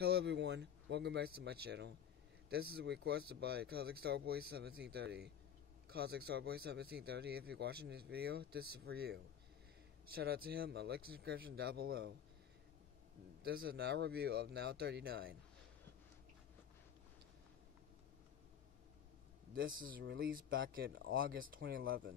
Hello everyone, welcome back to my channel. This is a requested by Classic Starboy 1730. Classic Starboy 1730, if you're watching this video, this is for you. Shout out to him, a link description down below. This is now review of Now 39. This is released back in August 2011.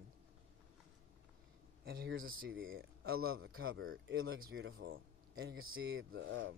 And here's the CD. I love the cover. It looks beautiful. And you can see the um,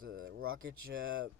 the rocket ship,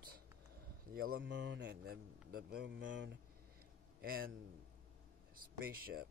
the yellow moon, and then the blue moon, and spaceship.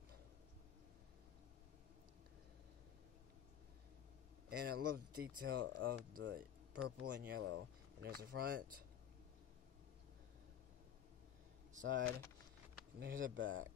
And I love the detail of the purple and yellow. And there's the front, side, and there's the back.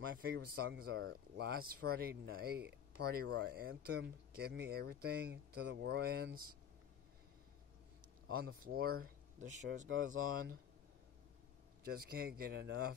My favorite songs are Last Friday Night, Party Rock Anthem, Give Me Everything, Till the World Ends, On the Floor, The Show Goes On, Just Can't Get Enough,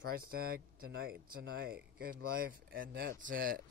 Price Tag, Tonight, Tonight, Good Life, and that's it.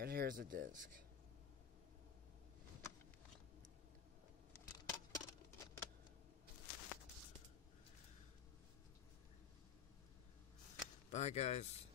And here's the disc. Bye, guys.